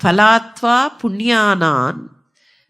ஃபலாத்வா புண்ணியானான்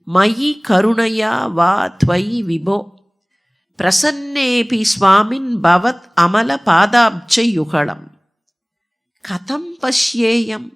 மயி கருணையா வா துவயி விபோ பிரசன்னேபி சுவாமின் பவத் அமல பாதாப்ஜ யுகலம் கதம் பஷ்யேயம்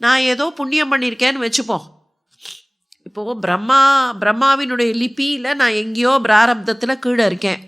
நான் ஏதோ புண்ணியம் பண்ணியிருக்கேன்னு வச்சுப்போம் இப்போது பிரம்மா பிரம்மாவினுடைய லிபியில் நான் எங்கேயோ பிராரப்தத்தில் கீழே இருக்கேன்.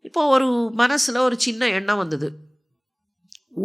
இப்போ ஒரு மனசில் ஒரு சின்ன எண்ணம் வந்தது.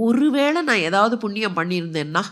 ஒருவேளை நான் ஏதாவது புண்ணியம் பண்ணியிருந்தேன்னா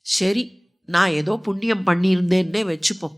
சரி நான் ஏதோ புண்ணியம் பண்ணியிருந்தேன்னே வச்சுப்போம்.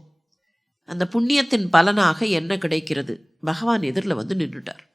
அந்த புண்ணியத்தின் பலனாக என்ன கிடைக்கிறது? பகவான் எதிரில் வந்து நின்றுட்டார்.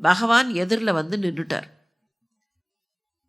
பகவான் எதிரில் வந்து நின்றுட்டார்.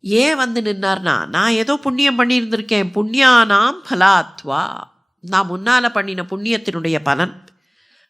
ஏன் வந்து நின்னார்னா நான் ஏதோ புண்ணியம் பண்ணியிருந்திருக்கேன். புண்ணியானாம் பலாத்வா. நான் முன்னால் பண்ணின புண்ணியத்தினுடைய பலன்.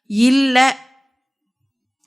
இல்லை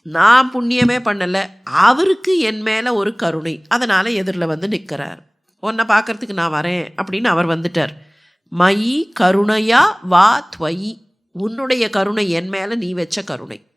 நான் புண்ணியமே பண்ணலை. அவருக்கு என் மேலே ஒரு கருணை. அதனால் எதிரில் வந்து நிற்கிறார். உன்னை பார்க்கறதுக்கு நான் வரேன் அப்படின்னு அவர் வந்துட்டார். மயி கருணையா வா துவயி. உன்னுடைய கருணை என் மேலே நீ வச்ச கருணை.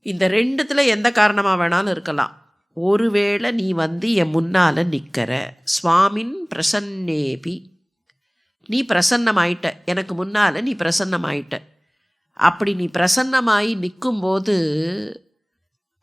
இந்த ரெண்டுத்தில் எந்த காரணமாக வேணாலும் இருக்கலாம். ஒருவேளை நீ வந்து என் முன்னால் நிற்கிற சுவாமின் பிரசன்னேபி. நீ பிரசன்னமாயிட்ட. எனக்கு முன்னால் நீ பிரசன்னமாயிட்ட. அப்படி நீ பிரசன்னமாயி நிற்கும்போது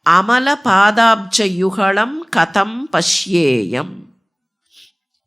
அமல பாதாப்ஜ யுகலம் கதம் பஷ்யேயம்.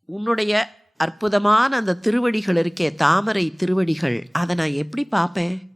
உன்னுடைய அற்புதமான அந்த திருவடிகள் இருக்கே தாமரை திருவடிகள் அதை நான் எப்படி பார்ப்பேன்?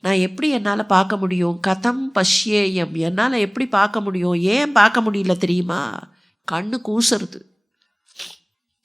நான் எப்படி என்னால் பார்க்க முடியும்? கதம் பஷ்யேயம். என்னால் எப்படி பார்க்க முடியும்? ஏன் பார்க்க முடியல தெரியுமா? கண்ணு கூசுறது.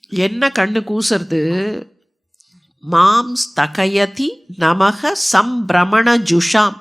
என்ன கண்ணு கூசுறது? மாம் ஸ்தகயதி நமக சம்பிரமண ஜுஷாம்.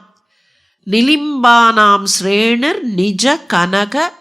நிலிம்பானாம் ஸ்ரேணர் நிஜ கனக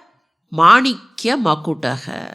மாணிக்ய மகுடக.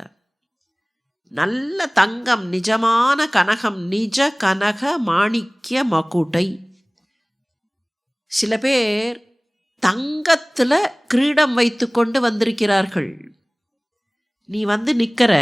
நல்ல தங்கம் நிஜமான கனகம் நிஜ கனக மாணிக்க மகுடை. சில பேர் தங்கத்தில் கிரீடம் வைத்து கொண்டு வந்திருக்கிறார்கள். நீ வந்து நிற்கிற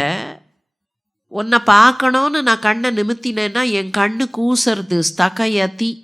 உன்னை பார்க்கணும்னு நான் கண்ணை நிமித்தினேன்னா என் கண்ணு கூசுறது ஸ்தகயதி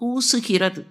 கூசுகிறது.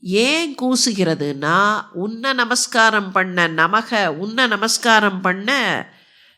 ஏன் கூசுகிறதுனா உன்னை நமஸ்காரம் பண்ண நமக உன்னை நமஸ்காரம் பண்ண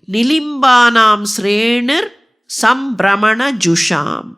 நிலிம்பானாம் ஸ்ரேணிர் சம்பிரமண ஜுஷாம்.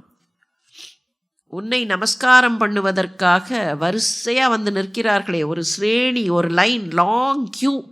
உன்னை நமஸ்காரம் பண்ணுவதற்காக வரிசையாக வந்து நிற்கிறார்களே. ஒரு ஸ்ரேணி ஒரு லைன் லாங் கியூ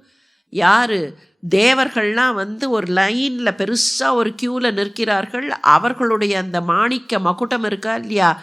யார்? தேவர்கள்லாம் வந்து ஒரு லைனில் பெருசாக ஒரு க்யூவில் நிற்கிறார்கள். அவர்களுடைய அந்த மாணிக்க மகுட்டம் இருக்கா இல்லையா?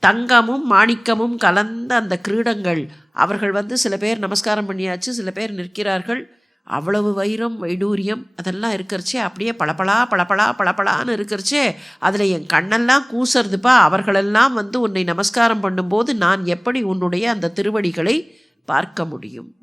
தங்கமும் மாணிக்கமும் கலந்த அந்த கிரீடங்கள். அவர்கள் வந்து சில பேர் நமஸ்காரம் பண்ணியாச்சு சில பேர் நிற்கிறார்கள். அவ்வளவு வைரம் வைடூரியம் அதெல்லாம் இருக்கிறச்சே அப்படியே பளபளா பளபளா பளபளான்னு இருக்கிறச்சே அதில் என் கண்ணெல்லாம் கூசுறதுப்பா. அவர்களெல்லாம் வந்து உன்னை நமஸ்காரம் பண்ணும்போது நான் எப்படி உன்னுடைய அந்த திருவடிகளை பார்க்க முடியும்?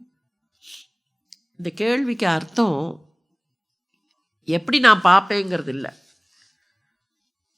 இந்த கேள்விக்கு அர்த்தம் எப்படி நான் பார்ப்பேங்கிறது இல்லை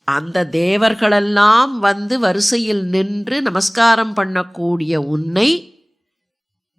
அந்த தேவர்களெல்லாம் வந்து வரிசையில் நின்று நமஸ்காரம் பண்ணக்கூடிய உன்னை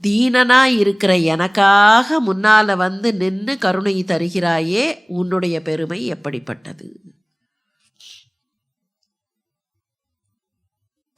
தீனனா இருக்கிற எனக்காக முன்னால வந்து நின்று கருணை தருகிறாயே உன்னுடைய பெருமை எப்படிப்பட்டது?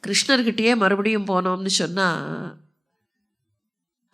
கிருஷ்ணர்கிட்டயே மறுபடியும் போனோம்னு சொன்னா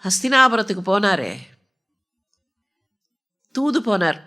ஹஸ்தினாபுரத்துக்கு போனாரே. தூது போனார்.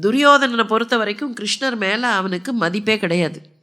துரியோதனனை பொறுத்த வரைக்கும் கிருஷ்ணர் மேலே அவனுக்கு மதிப்பே கிடையாது.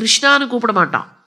கிருஷ்ணான்னு கூப்பிட மாட்டான்.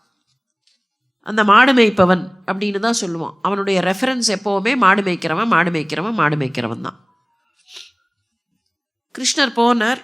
அந்த மாடு மேய்ப்பவன் அப்படின்னு தான் சொல்லுவான். அவனுடைய ரெஃபரன்ஸ் எப்போவுமே மாடு மேய்க்கிறவன் மாடு மேய்க்கிறவன் மாடு மேய்க்கிறவன் தான். கிருஷ்ணர் போனார்.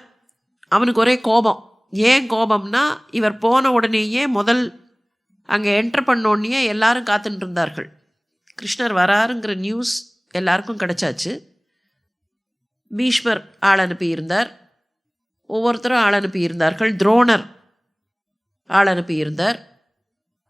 அவனுக்கு ஒரே கோபம். ஏன் கோபம்னா இவர் போன உடனேயே முதல் அங்கே என்டர் பண்ணோடனே எல்லாரும் காத்துட்டு இருந்தார்கள். கிருஷ்ணர் வராருங்கிற நியூஸ் எல்லாருக்கும் கிடச்சாச்சு. பீஷ்மர் ஆள் அனுப்பியிருந்தார். ஒவ்வொருத்தரும் ஆள் அனுப்பியிருந்தார்கள். துரோணர் ஆள் அனுப்பியிருந்தார்.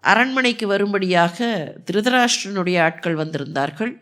அரண்மனைக்கு வரும்படியாக திருதராஷ்டிரனுடைய ஆட்கள் வந்திருந்தார்கள்.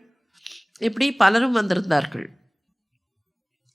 இப்படி பலரும் வந்திருந்தார்கள்.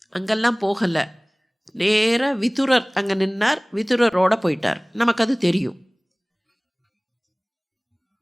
அங்கெல்லாம் போகலை. நேராக விதுரர் அங்கே நின்னார். விதுரரோட போயிட்டார். நமக்கு அது தெரியும்.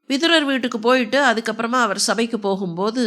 விதுரர் வீட்டுக்கு போயிட்டு அதுக்கப்புறமா அவர் சபைக்கு போகும்போது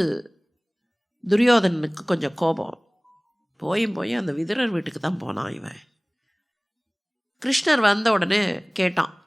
துரியோதனனுக்கு கொஞ்சம் கோபம். போயும் போய் அந்த விதுரர் வீட்டுக்கு தான் போனான் இவன். கிருஷ்ணர் வந்த உடனே கேட்டான்.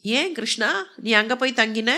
ஏன் கிருஷ்ணா? நீ அங்கே போய் தங்கின?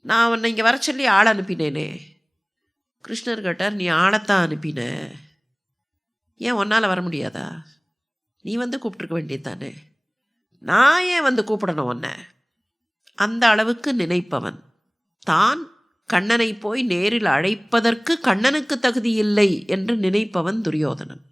நான் உன்னை இங்கே வர சொல்லி ஆள் அனுப்பினேனே. கிருஷ்ணர் கேட்டார் நீ ஆளைத்தான் அனுப்பின. ஏன் உன்னால் வர முடியாதா? நீ வந்து கூப்பிட்டுருக்க வேண்டியது தானே நான் ஏன் வந்து கூப்பிடணும் உன்னை? அந்த அளவுக்கு நினைப்பவன். தான் கண்ணனை போய் நேரில் அழைப்பதற்கு கண்ணனுக்கு தகுதி இல்லை என்று நினைப்பவன் துரியோதனன்.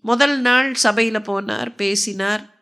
முதல் நாள் சபையில் போனார் பேசினார்.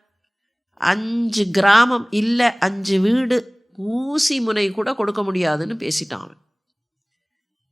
அஞ்சு கிராமம் இல்லை அஞ்சு வீடு ஊசி முனை கூட கொடுக்க முடியாதுன்னு பேசிட்டான்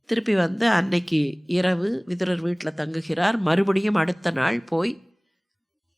திருப்பி வந்து அன்னைக்கு இரவு விதுரர் வீட்டில் தங்குகிறார். மறுபடியும் அடுத்த நாள் போய்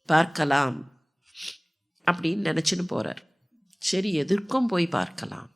பார்க்கலாம் அப்படின்னு நினச்சின்னு போகிறார் சரி எதற்கும் போய் பார்க்கலாம்.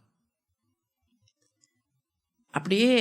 அப்படியே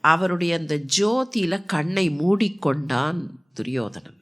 அவருடைய அந்த ஜோதியில் கண்ணை மூடிக்கொண்டான் துரியோதனன்.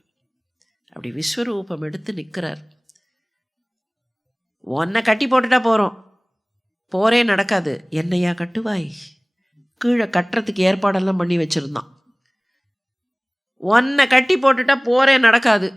அப்படி விஸ்வரூபம் எடுத்து நிற்கிறார் உன்னை கட்டி போட்டுட்டா போகிறோம் போரே நடக்காது. என்னையா கட்டுவாய்? கீழே கட்டுறதுக்கு ஏற்பாடெல்லாம் பண்ணி வச்சுருந்தான். உன்னை கட்டி போட்டுட்டா போரே நடக்காது.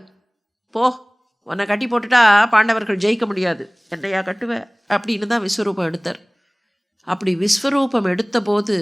போ. உன்னை கட்டி போட்டுட்டா பாண்டவர்கள் ஜெயிக்க முடியாது. என்னையா கட்டுவ? அப்படின்னு தான் விஸ்வரூபம் எடுத்தார். அப்படி விஸ்வரூபம் எடுத்தபோது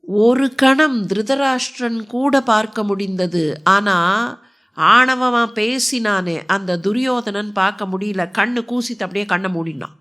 ஒரு கணம் திருதராஷ்டிரன் கூட பார்க்க முடிந்தது. ஆனால் ஆணவமாக பேசினானே அந்த துரியோதனன் பார்க்க முடியல. கண்ணு கூசித்து அப்படியே கண்ணை மூடினான்.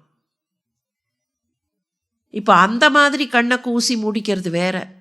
இப்போ அந்த மாதிரி கண்ணை கூசி மூடிக்கிறது வேற.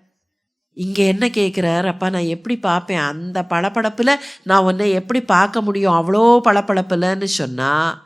இங்கே என்ன கேட்குறார் அப்பா நான் எப்படி பார்ப்பேன்? அந்த பளபளப்பில் நான் உன்னை எப்படி பார்க்க முடியும்? அவ்வளோ பளபளப்பில்ன்னு சொன்னால்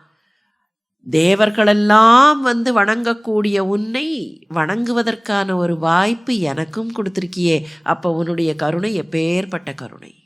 தேவர்களெல்லாம் வந்து வணங்கக்கூடிய உன்னை வணங்குவதற்கான ஒரு வாய்ப்பு எனக்கும் கொடுத்துருக்கியே. அப்போ உன்னுடைய கருணை எப்பேற்பட்ட கருணை.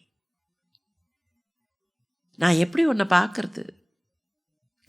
நான் எப்படி உன்னை பார்க்கறது?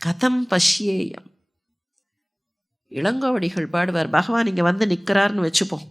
கதம் பஷ்யேயம் இளங்கோவடிகள் பாடுவார் பகவான் இங்கே வந்து நிற்கிறார்னு வச்சுப்போம்.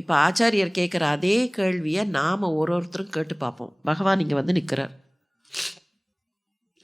இப்போ ஆச்சாரியர் கேட்குற அதே கேள்வியை நாம் ஒரு ஒருத்தரும் கேட்டு பார்ப்போம். பகவான் இங்கே வந்து நிற்கிறார்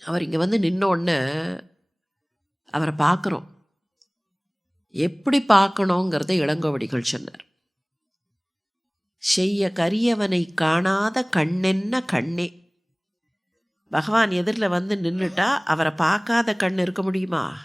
அவர் இங்கே வந்து நின்னோடனே அவரை பார்க்குறோம். எப்படி பார்க்கணுங்கிறத இளங்கோவடிகள் சொன்னார். செய்ய கரியவனை காணாத கண்ணென்ன கண்ணே. பகவான் எதிரில் வந்து நின்றுட்டா அவரை பார்க்காத கண் இருக்க முடியுமா?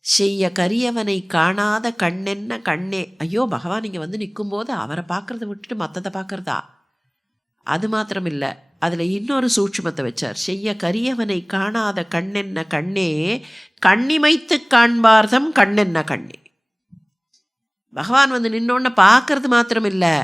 செய்ய கரியவனை காணாத கண்ணென்ன கண்ணே. ஐயோ பகவான் இங்கே வந்து நிற்கும்போது அவரை பார்க்குறத விட்டுட்டு மற்றதை பார்க்குறதா? அது மாத்திரம் இல்லை அதில் இன்னொரு சூட்சுமத்தை வச்சார். செய்ய கரியவனை காணாத கண்ணென்ன கண்ணே கண்ணிமைத்து காண்பார்தம் கண்ணென்ன கண்ணே. பகவான் வந்து நின்னோன்னு பார்க்கறது மாத்திரம் இல்லை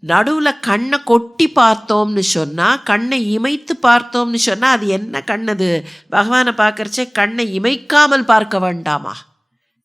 நடுவில் கண்ணை கொட்டி பார்த்தோம்னு சொன்னால் கண்ணை இமைத்து பார்த்தோம்னு சொன்னால் அது என்ன கண்ணது? பகவானை பார்க்கறச்சே கண்ணை இமைக்காமல் பார்க்க வேண்டாமா?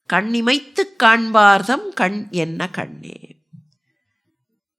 கண் இமைத்து காண்பார்தம் கண் என்ன கண்ணே?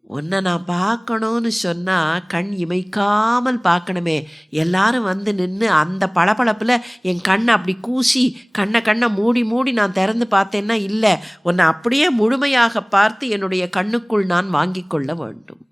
உன்னை நான் பார்க்கணும்னு சொன்னால் கண் இமைக்காமல் பார்க்கணுமே. எல்லாரும் வந்து நின்று அந்த பளபளப்பில் என் கண்ணை அப்படி கூசி கண்ணை கண்ணை மூடி மூடி நான் திறந்து பார்த்தேன்னா இல்லை. உன்னை அப்படியே முழுமையாக பார்த்து என்னுடைய கண்ணுக்குள் நான் வாங்கி கொள்ள வேண்டும்.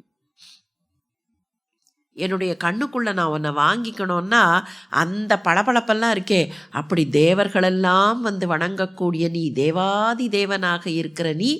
என்னுடைய கண்ணுக்குள்ளே நான் உன்னை வாங்கிக்கணும்னா அந்த பளபளப்பெல்லாம் இருக்கே. அப்படி தேவர்களெல்லாம் வந்து வணங்கக்கூடிய நீ தேவாதி தேவனாக இருக்கிற நீ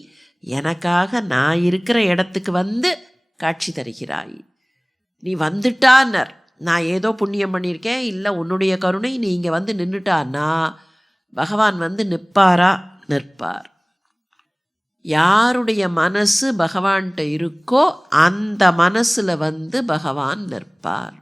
எனக்காக நான் இருக்கிற இடத்துக்கு வந்து காட்சி தருகிறாய். நீ வந்துட்டான்னர். நான் ஏதோ புண்ணியம் பண்ணியிருக்கேன். இல்லை உன்னுடைய கருணை நீ இங்கே வந்து நின்றுட்டான்னா பகவான் வந்து நிற்பாரா? நிற்பார். யாருடைய மனசு பகவான்கிட்ட இருக்கோ அந்த மனசில் வந்து பகவான் நிற்பார்.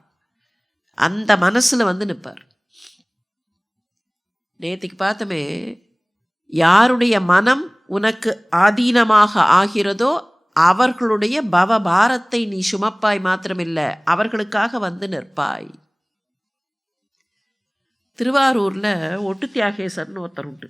அந்த மனசில் வந்து நிற்பார். நேற்றுக்கு பார்த்தோமே யாருடைய மனம் உனக்கு ஆதீனமாக ஆகிறதோ அவர்களுடைய பவ பாரத்தை நீ சுமப்பாய் மாத்திரமில்லை அவர்களுக்காக வந்து நிற்பாய். திருவாரூரில் ஒட்டு தியாகேசர்னு ஒருத்தர் உண்டு.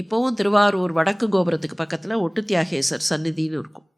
இப்போவும் திருவாரூர் வடக்கு கோபுரத்துக்கு பக்கத்தில் ஒட்டு தியாகேசர் சந்நிதின்னு இருக்கும்.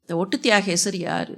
இந்த ஒட்டு தியாகேசர் யார்?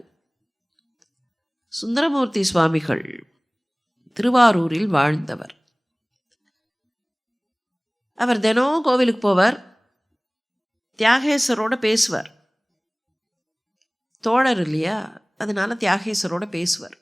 சுந்தரமூர்த்தி சுவாமிகள் திருவாரூரில் வாழ்ந்தவர். அவர் தினம் கோவிலுக்கு போவார். தியாகேஸ்வரோட பேசுவார். தோழர் இல்லையா? அதனால தியாகேஸ்வரோட பேசுவார்.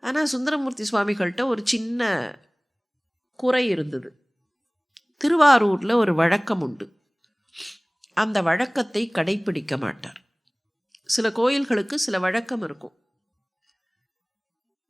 ஆனால் சுந்தரமூர்த்தி சுவாமிகள்கிட்ட ஒரு சின்ன குறை இருந்தது. திருவாரூரில் ஒரு வழக்கம் உண்டு. அந்த வழக்கத்தை கடைப்பிடிக்க மாட்டார். சில கோயில்களுக்கு சில வழக்கம் இருக்கும்.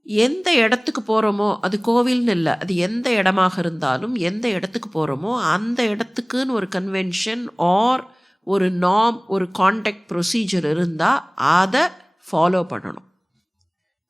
எந்த இடத்துக்கு போகிறோமோ அது கோவில்னு இல்லை அது எந்த இடமாக இருந்தாலும் எந்த இடத்துக்கு போகிறோமோ அந்த இடத்துக்குன்னு ஒரு கன்வென்ஷன் ஆர் ஒரு நாம் ஒரு காண்டாக்ட் ப்ரொசீஜர் இருந்தால் அதை ஃபாலோ பண்ணணும்.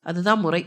அதுதான் முறை.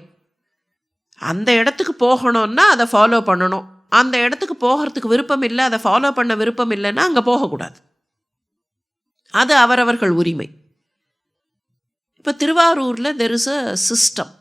அந்த இடத்துக்கு போகணும்னா அதை ஃபாலோ பண்ணணும். அந்த இடத்துக்கு போகிறதுக்கு விருப்பம் இல்லை அதை ஃபாலோ பண்ண விருப்பம் இல்லைன்னா அங்கே போகக்கூடாது. அது அவரவர்கள் உரிமை. இப்போ திருவாரூரில் there is a system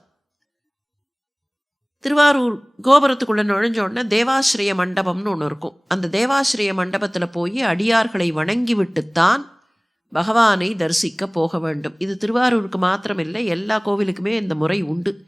Thiruvarur கோபுரத்துக்குள்ளே நுழைஞ்ச உடனே தேவாசிரிய மண்டபம்னு ஒன்று இருக்கும். அந்த தேவாசிரிய மண்டபத்தில் போய் அடியார்களை வணங்கி விட்டுத்தான் பகவானை தரிசிக்க போக வேண்டும். இது திருவாரூருக்கு மாத்திரமில்லை எல்லா கோவிலுக்குமே இந்த முறை உண்டு.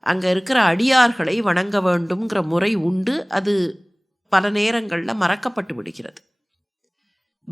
அங்கே இருக்கிற அடியார்களை வணங்க வேண்டும்ங்கிற முறை உண்டு. அது பல நேரங்களில் மறக்கப்பட்டு விடுகிறது.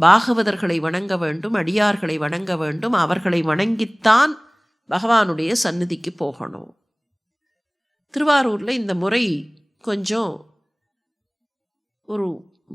பாகவதர்களை வணங்க வேண்டும் அடியார்களை வணங்க வேண்டும் அவர்களை வணங்கித்தான் பகவானுடைய சந்நிதிக்கு போகணும். திருவாரூரில் இந்த முறை கொஞ்சம் ஒரு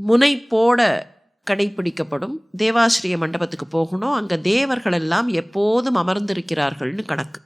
முனைப்போட கடைப்பிடிக்கப்படும். தேவாசிரிய மண்டபத்துக்கு போகணும். அங்கே தேவர்கள் எல்லாம் எப்போதும் அமர்ந்திருக்கிறார்கள்னு கணக்கு.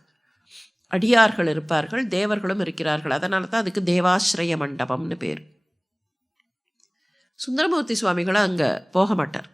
அடியார்கள் இருப்பார்கள் தேவர்களும் இருக்கிறார்கள். அதனால தான் அதுக்கு தேவாசிரிய மண்டபம்னு பேர். சுந்தரமூர்த்தி சுவாமிகளும் அங்கே போக மாட்டார்.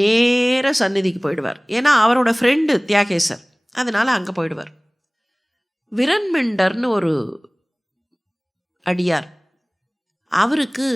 நேர சந்நிதிக்கு போயிடுவார். ஏன்னா அவரோட ஃப்ரெண்டு தியாகேசர். அதனால் அங்கே போயிடுவார். விரண்மிண்டர்னு ஒரு அடியார். அவருக்கு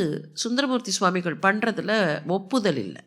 சுந்தரமூர்த்தி சுவாமிகள் பண்ணுறதுல ஒப்புதல் இல்லை.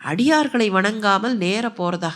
அடியார்களை வணங்காமல் நேர போகிறதா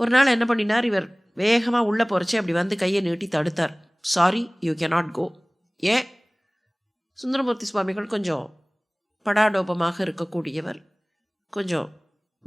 ஒரு நாள் என்ன பண்ணினார்? இவர் வேகமாக உள்ளே போகிறச்சே அப்படி வந்து கையை நீட்டி தடுத்தார். Sorry you can not go ஏன்? சுந்தரமூர்த்தி சுவாமிகள் கொஞ்சம் படாடோபமாக இருக்கக்கூடியவர். கொஞ்சம்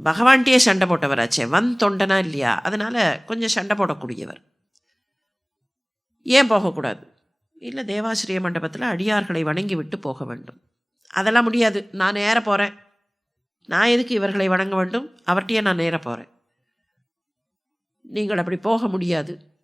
பகவான்கிட்டயே சண்டை போட்டவராச்சே வன் தொண்டனா இல்லையா? அதனால் கொஞ்சம் சண்டை போடக்கூடியவர். ஏன் போகக்கூடாது? இல்லை தேவாசிரிய மண்டபத்தில் அடியார்களை வணங்கி விட்டு போக வேண்டும். அதெல்லாம் முடியாது. நான் நேர போகிறேன் நான் எதுக்கு இவர்களை வணங்க வேண்டும்? அவர்கிட்டயே நான் நேர போகிறேன் நீங்கள் அப்படி போக முடியாது.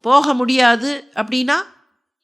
போக முடியாது அப்படின்னா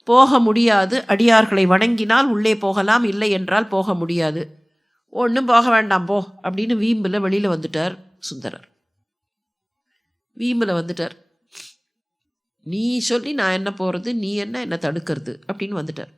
போக முடியாது. அடியார்களை வணங்கினால் உள்ளே போகலாம். இல்லை என்றால் போக முடியாது. ஒன்றும் போக வேண்டாம். போ அப்படின்னு வீம்பில் வெளியில் வந்துட்டார் சுந்தரர். வீம்பில் வந்துட்டார். நீ சொல்லி நான் என்ன போகிறது நீ என்ன என்னை தடுக்கிறது அப்படின்னு வந்துட்டார்.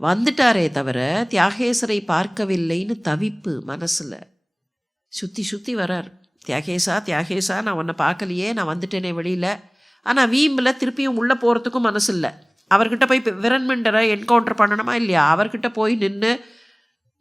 வந்துட்டாரே தவிர தியாகேசரை பார்க்கவில்லைன்னு தவிப்பு மனசில். சுற்றி சுற்றி வரார். தியாகேசா தியாகேசா நான் உன்னை பார்க்கலையே நான் வந்துட்டேனே வெளியில். ஆனால் வீம்பில் திருப்பியும் உள்ளே போகிறதுக்கும் மனசு இல்லை. அவர்கிட்ட போய் விரன்மெண்டரை என்கவுண்டர் பண்ணணுமா இல்லையா? அவர்கிட்ட போய் நின்று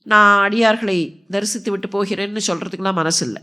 நான் அடியார்களை தரிசித்து விட்டு போகிறேன்னு சொல்கிறதுக்கெலாம் மனசு இல்லை.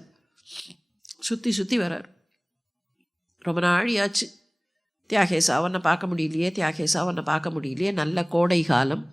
சுற்றி சுற்றி வரார். ரொம்ப நாழியாச்சு தியாகேசாவனை பார்க்க முடியலையே தியாகேசாவனை பார்க்க முடியலையே. நல்ல கோடை காலம்.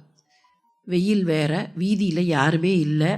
வெயில் வேற வீதியில் யாருமே இல்லை.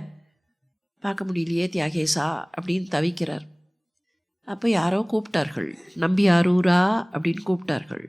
பார்க்க முடியலையே தியாகேசா அப்படின்னு தவிக்கிறார். அப்போ யாரோ கூப்பிட்டார்கள். நம்பி ஆரூரா அப்படின்னு கூப்பிட்டார்கள்.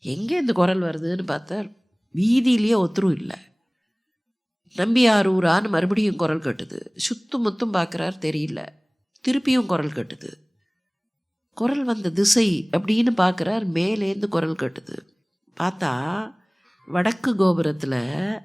எங்கே இந்த குரல் வருதுன்னு பார்த்தார். வீதியிலேயே ஒத்துரும் இல்லை. நம்பி ஆரூரான்னு மறுபடியும் குரல் கட்டுது. சுத்தும் முத்தும் பார்க்குறார் தெரியல. திருப்பியும் குரல் கட்டுது. குரல் வந்த திசை அப்படின்னு பார்க்குறார் மேலேருந்து குரல் கட்டுது. பார்த்தா வடக்கு கோபுரத்தில்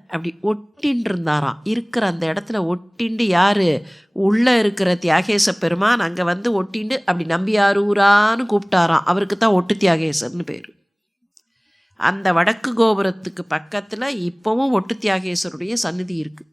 அப்படி ஒட்டின்னு இருந்தாராம் இருக்கிற அந்த இடத்துல ஒட்டிண்டு யார்? உள்ளே இருக்கிற தியாகேச பெருமான் அங்கே வந்து ஒட்டிண்டு அப்படி நம்பியாரூரான்னு கூப்பிட்டாராம். அவருக்கு தான் ஒட்டு தியாகேசர்னு பேர். அந்த வடக்கு கோபுரத்துக்கு பக்கத்தில் இப்போவும் ஒட்டு தியாகேசருடைய சந்நிதி இருக்குது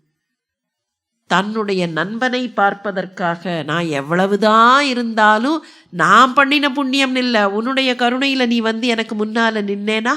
தன்னுடைய நண்பனை பார்ப்பதற்காக நான் எவ்வளவுதான் இருந்தாலும் நான் பண்ணின புண்ணியம் இல்லை உன்னுடைய கருணையில் நீ வந்து எனக்கு முன்னால் நின்னேனா?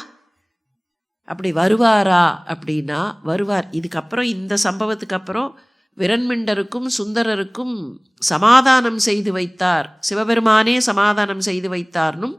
அப்படி வருவாரா அப்படின்னா வருவார். இதுக்கப்புறம் இந்த சம்பவத்துக்கு அப்புறம் விரண்மிண்டருக்கும் சுந்தரருக்கும் சமாதானம் செய்து வைத்தார். சிவபெருமானே சமாதானம் செய்து வைத்தார்னும்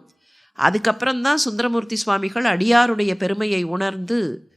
அதுக்கப்புறம்தான் சுந்தரமூர்த்தி சுவாமிகள் அடியாருடைய பெருமையை உணர்ந்து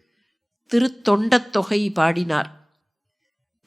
திருத்தொண்டத் தொகை பாடினார்.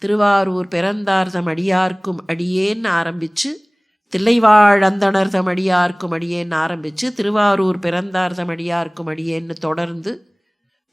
திருவாரூர் பிறந்தார்தம் அடியார்க்கும் அடியேன்னு ஆரம்பித்து தில்லைவாழந்தனர் தம் அடியார்க்கும் அடியேன்னு ஆரம்பித்து திருவாரூர் பிறந்தார்தம் அடியார்க்கும் அடியேன்னு தொடர்ந்து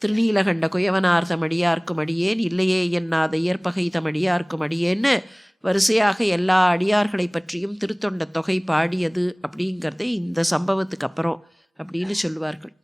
திருநீலகண்ட குயவனார்தம் அடியார்க்கும் அடியேன் இல்லையே என்னாத இயற்பகை தம் அடியார்க்கும் அடியேன்னு வரிசையாக எல்லா அடியார்களை பற்றியும் திருத்தொண்ட தொகை பாடியது அப்படிங்கிறதே இந்த சம்பவத்துக்கு அப்புறம் அப்படின்னு சொல்லுவார்கள்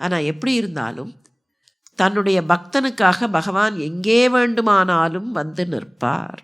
ஆனால் எப்படி இருந்தாலும் தன்னுடைய பக்தனுக்காக பகவான் எங்கே வேண்டுமானாலும் வந்து நிற்பார்.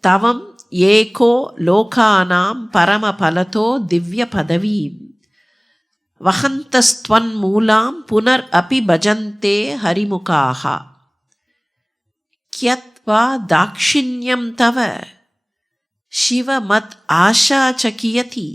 தவம் ஏகோ லோகானாம் பரம பலதோ திவ்ய பதவீம். வகந்தஸ்துவன் மூலாம் புனர் அபி பஜந்தே ஹரிமுகாக கியத்வா தாக்ஷிணியம் தவ. சிவமத் ஆஷா ச கியதி.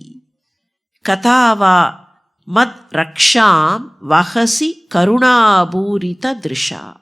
கதாவா மத் ரக்ஷாம் வகசி கருணாபூரித திருஷா.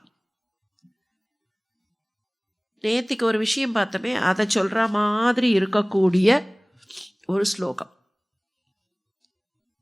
நேத்திக்கு ஒரு விஷயம் பார்த்தோமே அதை சொல்கிற மாதிரி இருக்கக்கூடிய ஒரு ஸ்லோகம்.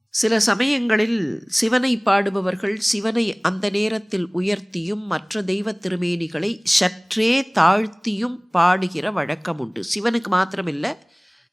சில சமயங்களில் சிவனை பாடுபவர்கள் சிவனை அந்த நேரத்தில் உயர்த்தியும் மற்ற தெய்வ திருமேனிகளை சற்றே தாழ்த்தியும் பாடுகிற வழக்கம் உண்டு. சிவனுக்கு மாத்திரமில்லை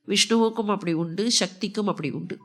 விஷ்ணுவுக்கும் அப்படி உண்டு சக்திக்கும் அப்படி உண்டு.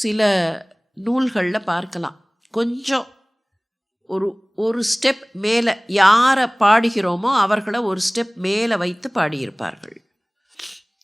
சில நூல்களில் பார்க்கலாம். கொஞ்சம் ஒரு ஒரு ஸ்டெப் மேலே யாரை பாடுகிறோமோ அவர்களை ஒரு ஸ்டெப் மேலே வைத்து பாடியிருப்பார்கள்.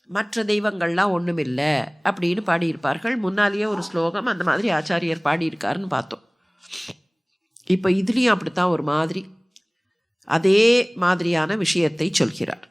மற்ற தெய்வங்கள்லாம் ஒன்றுமில்லை அப்படின்னு பாடியிருப்பார்கள். முன்னாலேயே ஒரு ஸ்லோகம் அந்த மாதிரி ஆச்சாரியர் பாடியிருக்காருன்னு பார்த்தோம். இப்போ இதுலேயும் அப்படித்தான் ஒரு மாதிரி அதே மாதிரியான விஷயத்தை சொல்கிறார்.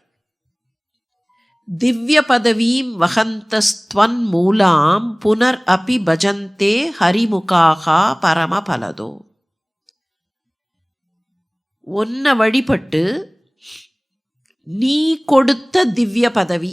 திவ்ய பதவீம் வகந்தஸ்துவன் மூலாம் புனர் அபி பஜந்தே ஹரிமுகாகா பரம பலதோ ஒன்ன வழிபட்டு நீ கொடுத்த திவ்ய பதவி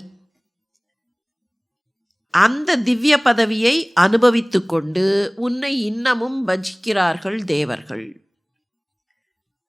அந்த திவ்ய பதவியை அனுபவித்து கொண்டு உன்னை இன்னமும் பஜிக்கிறார்கள் தேவர்கள்.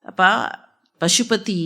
அப்பா பசுபதி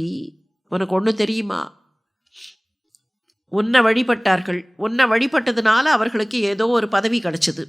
உனக்கு ஒன்று தெரியுமா? உன்னை வழிபட்டார்கள். உன்னை வழிபட்டதுனால அவர்களுக்கு ஏதோ ஒரு பதவி கிடைச்சது.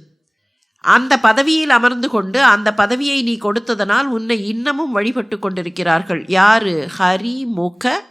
அந்த பதவியில் அமர்ந்து கொண்டு அந்த பதவியை நீ கொடுத்ததனால் உன்னை இன்னமும் வழிபட்டு கொண்டிருக்கிறார்கள். யாரு? ஹரி முக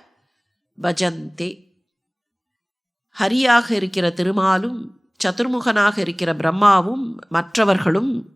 பஜந்தே. ஹரியாக இருக்கிற திருமாலும் சதுர்முகனாக இருக்கிற பிரம்மாவும் மற்றவர்களும்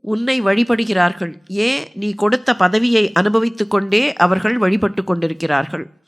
உன்னை வழிபடுகிறார்கள். ஏன்? நீ கொடுத்த பதவியை அனுபவித்து கொண்டே அவர்கள் வழிபட்டு கொண்டிருக்கிறார்கள்.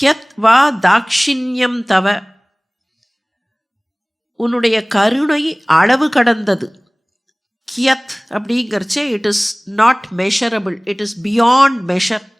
கியத் வா தாக்ஷிண்யம் தவ. உன்னுடைய கருணை அளவு கடந்தது. கியத் அப்படிங்கிறச்சே it is not measurable it is beyond measure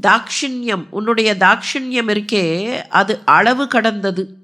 தாக்ஷிண்யம் உன்னுடைய தாக்ஷிண்யம் இருக்கே அது அளவு கடந்தது.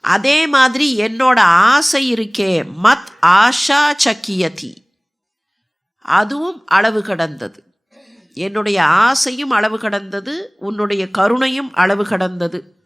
அதே மாதிரி என்னோட ஆசை இருக்கே மத் ஆஷா சக்கியதி. அதுவும் அளவு கடந்தது. என்னுடைய ஆசையும் அளவு கடந்தது உன்னுடைய கருணையும் அளவு கடந்தது.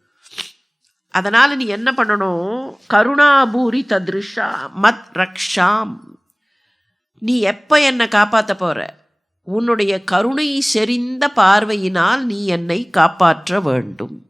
அதனால் நீ என்ன பண்ணணும்? கருணாபூரி தத்ருஷா மத் ரக்ஷாம். நீ எப்போ என்னை காப்பாற்ற போகிற உன்னுடைய கருணை செறிந்த பார்வையினால் நீ என்னை காப்பாற்ற வேண்டும்.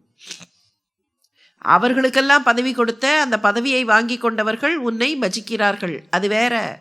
அவர்களுக்கெல்லாம் பதவி கொடுத்த அந்த பதவியை வாங்கி கொண்டவர்கள் உன்னை பஜிக்கிறார்கள். அது வேற.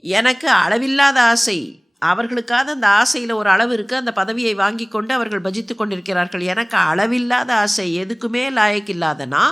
எனக்கு அளவில்லாத ஆசை. அவர்களுக்காக அந்த ஆசையில் ஒரு அளவு இருக்குது அந்த பதவியை வாங்கி கொண்டு அவர்கள் பஜித்து கொண்டிருக்கிறார்கள். எனக்கு அளவில்லாத ஆசை. எதுக்குமே லாயக்கில்லாதனா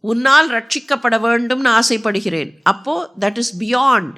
உன்னால் ரட்சிக்கப்பட வேண்டும்னு ஆசைப்படுகிறேன். அப்போது தட் இஸ் பியாண்ட்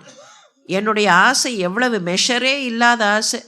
என்னுடைய ஆசை எவ்வளவு மெஷரே இல்லாத ஆசை.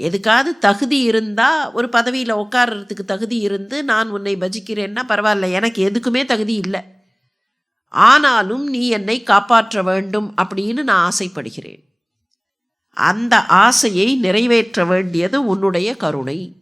எதுக்காவது தகுதி இருந்தால் ஒரு பதவியில் உட்கார்றதுக்கு தகுதி இருந்து நான் உன்னை பஜிக்கிறேன்னா பரவாயில்ல. எனக்கு எதுக்குமே தகுதி இல்லை. ஆனாலும் நீ என்னை காப்பாற்ற வேண்டும் அப்படின்னு நான் ஆசைப்படுகிறேன். அந்த ஆசையை நிறைவேற்ற வேண்டியது உன்னுடைய கருணை.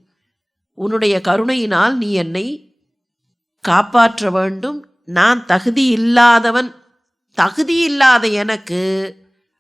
உன்னுடைய கருணையினால் நீ என்னை காப்பாற்ற வேண்டும். நான் தகுதி இல்லாதவன் தகுதி இல்லாத எனக்கு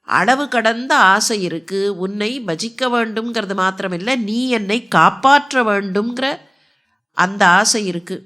அளவு கடந்த ஆசை இருக்கு. உன்னை பஜிக்க வேண்டும்ங்கிறது மாத்திரமில்லை நீ என்னை காப்பாற்ற வேண்டும்ங்கிற அந்த ஆசை இருக்குது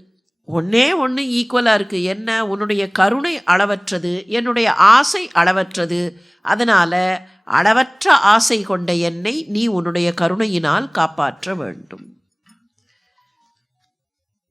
ஒன்னே ஒன்று ஈக்குவலாக இருக்குது என்ன? உன்னுடைய கருணை அளவற்றது என்னுடைய ஆசை அளவற்றது. அதனால் அளவற்ற ஆசை கொண்ட என்னை நீ உன்னுடைய கருணையினால் காப்பாற்ற வேண்டும்.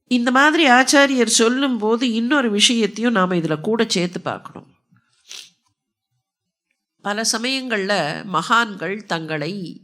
இந்த மாதிரி ஆச்சாரியர் சொல்லும்போது இன்னொரு விஷயத்தையும் நாம் இதில் கூட சேர்த்து பார்க்கணும். பல சமயங்களில் மகான்கள் தங்களை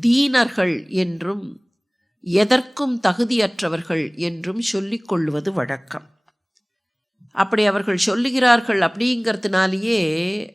தீனர்கள் என்றும் எதற்கும் தகுதியற்றவர்கள் என்றும் சொல்லிக் கொள்ளுவது வழக்கம். அப்படி அவர்கள் சொல்லுகிறார்கள் அப்படிங்கிறதுனாலேயே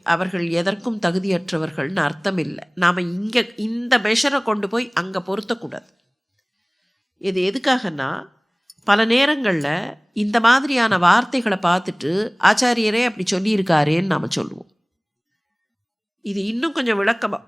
அவர்கள் எதற்கும் தகுதியற்றவர்கள்னு அர்த்தம் இல்லை நாம் இங்கே இந்த மெஷரை கொண்டு போய் அங்கே பொருத்தக்கூடாது. இது எதுக்காகன்னா பல நேரங்களில் இந்த மாதிரியான வார்த்தைகளை பார்த்துட்டு ஆச்சாரியரே அப்படி சொல்லியிருக்காரேன்னு நாம் சொல்லுவோம். இது இன்னும் கொஞ்சம் விளக்கமாக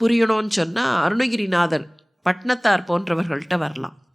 புரியணும்னு சொன்னால் அருணகிரிநாதர் பட்னத்தார் போன்றவர்கள்ட்ட வரலாம்.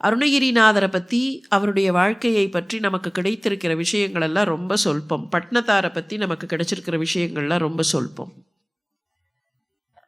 அருணகிரிநாதரை பற்றி அவருடைய வாழ்க்கையை பற்றி நமக்கு கிடைத்திருக்கிற விஷயங்கள் எல்லாம் ரொம்ப சொல்பம். பட்னத்தாரை பற்றி நமக்கு கிடைச்சிருக்கிற விஷயங்கள்லாம் ரொம்ப சொல்பம்.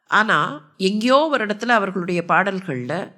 ஆனால் எங்கேயோ ஒரு இடத்துல அவர்களுடைய பாடல்களில்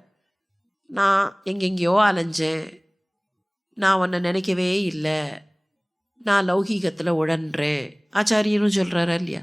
நான் எங்கெங்கேயோ அலைஞ்சேன். நான் உன்னை நினைக்கவே இல்லை. நான் லௌகீகத்தில் உழன்றேன். ஆச்சாரியரும் சொல்கிறாரா இல்லையா?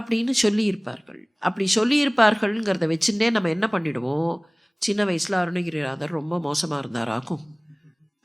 அப்படின்னு சொல்லியிருப்பார்கள். அப்படி சொல்லியிருப்பார்கள்ங்கிறத வச்சுட்டே நம்ம என்ன பண்ணிடுவோம்? சின்ன வயசில் அருணகிரிநாதர் ரொம்ப மோசமாக இருந்தாராக்கும்.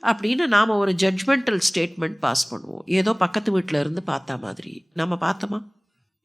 அப்படின்னு நாம் ஒரு ஜட்ஜ்மெண்டல் ஸ்டேட்மெண்ட் பாஸ் பண்ணுவோம். ஏதோ பக்கத்து வீட்டில் இருந்து பார்த்தா மாதிரி. நம்ம பார்த்தோமா?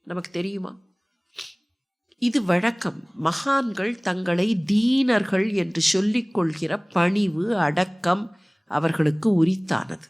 நமக்கு தெரியுமா? இது வழக்கம். மகான்கள் தங்களை தீனர்கள் என்று சொல்லிக்கொள்கிற பணிவு அடக்கம் அவர்களுக்கு உரித்தானது.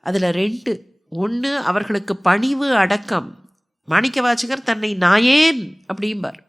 அதில் ரெண்டு. ஒன்று அவர்களுக்கு பணிவு அடக்கம். மாணிக்க வாசகர் தன்னை நாயேன் அப்படிம்பார்.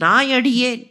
நாயடியேன்.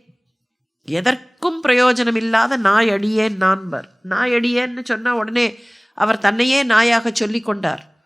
எதற்கும் பிரயோஜனம் இல்லாத நாய் அடியேன் நான்பார். நாய் அடியேன்னு சொன்ன உடனே அவர் தன்னையே நாயாக சொல்லிக் கொண்டார்.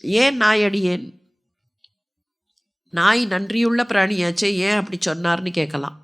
ஏன் நாய் அடியேன் நாய் நன்றியுள்ள பிராணியாச்சே ஏன் அப்படி சொன்னார்னு கேட்கலாம்.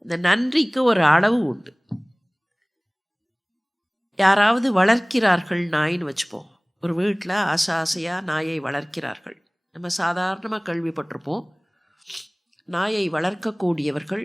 இந்த நன்றிக்கு ஒரு அளவு உண்டு. யாராவது வளர்க்கிறார்கள் நாயின்னு வச்சுப்போம். ஒரு வீட்டில் ஆசை ஆசையாக நாயை வளர்க்கிறார்கள். நம்ம சாதாரணமாக கேள்விப்பட்டிருப்போம். நாயை வளர்க்கக்கூடியவர்கள்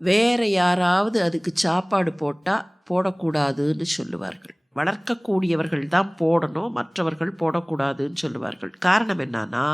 வேற யாராவது அதுக்கு சாப்பாடு போட்டால் போடக்கூடாதுன்னு சொல்லுவார்கள். வளர்க்கக்கூடியவர்கள் தான் போடணும் மற்றவர்கள் போடக்கூடாதுன்னு சொல்லுவார்கள். காரணம் என்னன்னா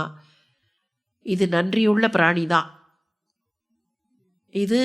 இது நன்றியுள்ள பிராணி தான் இது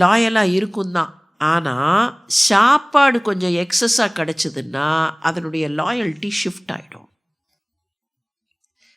லாயலாக இருக்கும் தான் ஆனால் சாப்பாடு கொஞ்சம் எக்ஸஸாக கிடச்சிதுன்னா அதனுடைய லாயல்ட்டி ஷிஃப்ட் ஆகிடும்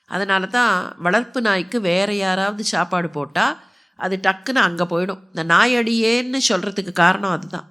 அதனால தான் வளர்ப்பு நாய்க்கு வேறு யாராவது சாப்பாடு போட்டால் அது டக்குன்னு அங்கே போயிடும். இந்த நாய் அடியேன்னு சொல்கிறதுக்கு காரணம் அதுதான்.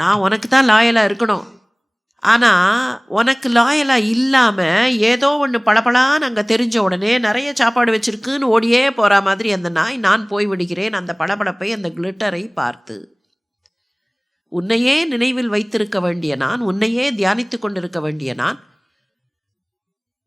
நான் உனக்கு தான் லாயலாக இருக்கணும். ஆனால் உனக்கு லாயலாக இல்லாமல் ஏதோ ஒன்று பளபளான்னு அங்கே தெரிஞ்ச உடனே நிறைய சாப்பாடு வச்சுருக்குன்னு ஓடியே போகிற மாதிரி அந்த நாய் நான் போய் விடுகிறேன். அந்த பளபளப்பை அந்த கிளிட்டரை பார்த்து. உன்னையே நினைவில் வைத்திருக்க வேண்டிய நான் உன்னையே தியானித்து கொண்டிருக்க வேண்டிய நான்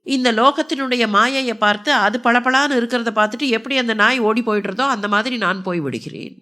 இந்த லோகத்தினுடைய மாயையை பார்த்து அது பளபளான்னு இருக்கிறத பார்த்துட்டு எப்படி அந்த நாய் ஓடி போயிடுறதோ அந்த மாதிரி நான் போய் விடுகிறேன்.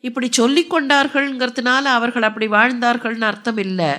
இப்படி சொல்லி கொண்டார்கள்ங்கிறதுனால அவர்கள் அப்படி வாழ்ந்தார்கள்னு அர்த்தம் இல்லை.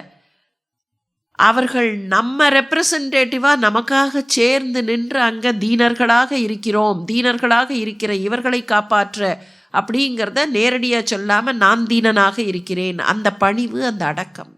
அவர்கள் நம்ம ரெப்ரசன்டேட்டிவாக நமக்காக சேர்ந்து நின்று அங்கே தீனர்களாக இருக்கிறோம் தீனர்களாக இருக்கிற இவர்களை காப்பாற்ற அப்படிங்கிறத நேரடியாக சொல்லாமல் நான் தீனனாக இருக்கிறேன். அந்த பணிவு அந்த அடக்கம்.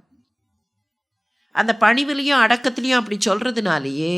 அந்த பணிவிலையும் அடக்கத்துலேயும் அப்படி சொல்கிறதுனாலேயே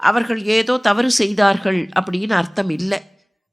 அவர்கள் ஏதோ தவறு செய்தார்கள் அப்படின்னு அர்த்தம் இல்லை.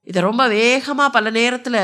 இதை ரொம்ப வேகமாக பல நேரத்தில்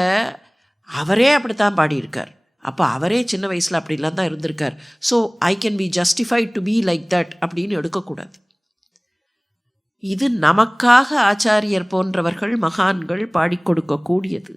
அவரே அப்படித்தான் பாடியிருக்கார். அப்போ அவரே சின்ன வயசில் அப்படிலாம் தான் இருந்திருக்கார். So I can be justified to be like that அப்படின்னு எடுக்கக்கூடாது. இது நமக்காக ஆச்சாரியர் போன்றவர்கள் மகான்கள் பாடிக்கொடுக்கக்கூடியது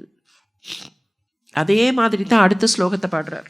அதே மாதிரி தான் அடுத்த ஸ்லோகத்தை பாடுறார்.